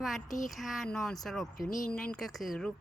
สวัสดีค่ะนอนสลบอยู่นี่นั่นก็คือลูก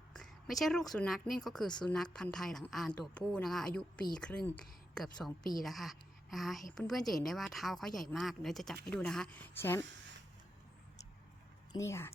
ไม่ใช่ลูกสุนัขนี่ก็คือสุนัขพันธุ์ไทยหลังอานตัวผู้นะคะ อายุปีครึ่งเกือบ 2 ปีแล้วค่ะนะคะเพื่อนๆจะเห็นได้ว่าเท้าเขาใหญ่มากเดี๋ยวจะจับให้ดูนะคะ แชมป์นี่ค่ะ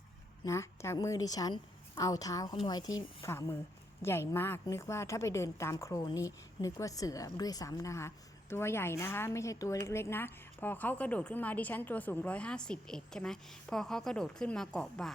นะจากมือดิฉันเอาเท้าเขามาไว้ที่ฝ่ามือใหญ่มาก นึกว่าถ้าไปเดินตามโคลนนี่นึกว่าเสือด้วยซ้ำนะคะ ตัวใหญ่นะคะ ไม่ใช่ตัวเล็กๆนะ พอเขากระโดดขึ้นมาดิฉันตัวสูง 151ใช่ไหมพอเขากระโดดขึ้นมาเกาะบ่า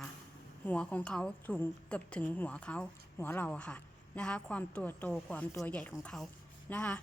หัวของเขาสูงเกือบถึงหัวเขาหัวเราอะค่ะนะคะ ความตัวโตความตัวใหญ่ของเขานะคะ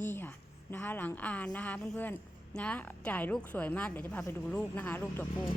นี่ค่ะนะคะ หลังอานนะคะเพื่อนๆนะจ่ายลูกสวยมากเดี๋ยวจะพาไปดูลูกนะคะ ลูกตัวผู้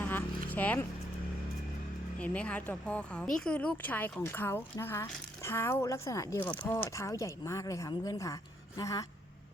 นะคะแชมป์เห็นไหมคะตัวพ่อเขา นี่คือลูกชายของเขานะคะ เท้าลักษณะเดียวกับพ่อ เท้าใหญ่มากเลยค่ะเพื่อนๆค่ะนะคะ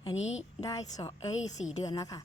อันนี้ได้สอเอ้ยสี่เดือนแล้วค่ะ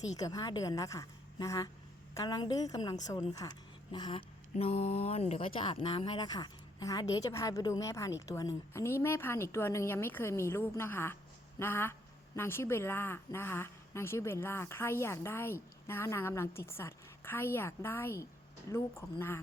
สี่เกือบห้าเดือนแล้วค่ะนะคะกำลังดื้อกำลังซนค่ะนะคะ นอนเดี๋ยวก็จะอาบน้ำให้แล้วค่ะนะคะ เดี๋ยวจะพาไปดูแม่พันธุ์อีกตัวหนึ่งอันนี้แม่พันธุ์อีกตัวหนึ่งยังไม่เคยมีลูกนะคะนะคะ นางชื่อเบลล่านะคะ นางชื่อเบลล่าใครอยากได้นะคะ นางกำลังติดสัตว์ ใครอยากได้ลูกของนาง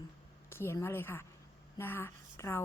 เขียนมาเลยค่ะนะคะ เรา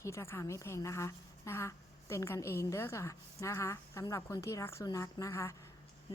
คิดราคาไม่แพงนะคะนะคะ เป็นกันเองเด้อค่ะนะคะสำหรับคนที่รักสุนัขนะคะ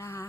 นะคะ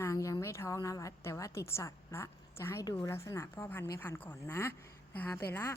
นางยังไม่ท้องนะวะแต่ว่าติดสัตว์ละจะให้ดูลักษณะพ่อพันธุ์แม่พันธุ์ก่อนนะนะคะเบลล่า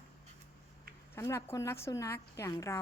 สำหรับคนรักสุนัขอย่างเรา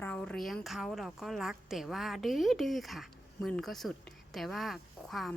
เราเลี้ยงเขาเราก็รักแต่ว่าดื้อดื้อค่ะมึนก็สุด แต่ว่าความ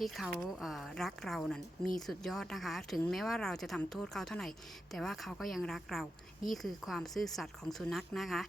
ที่เขาเรักเรานั้นมีสุดยอดนะคะ ถึงแม้ว่าเราจะทำโทษเขาเท่าไหร่ แต่ว่าเขาก็ยังรักเรา นี่คือความซื่อสัตย์ของสุนัขนะคะ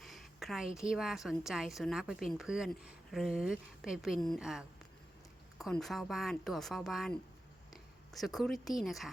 ใครที่ว่าสนใจสุนัขไปเป็นเพื่อน หรือไปเป็นคนเฝ้าบ้าน ตัวเฝ้าบ้าน Security นะคะ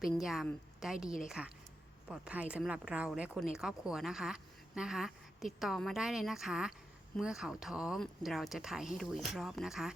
เป็นยามได้ดีเลยค่ะ ปลอดภัยสำหรับเราและคนในครอบครัวนะคะนะคะ ติดต่อมาได้เลยนะคะ เมื่อเขาท้องเราจะถ่ายให้ดูอีกรอบนะคะ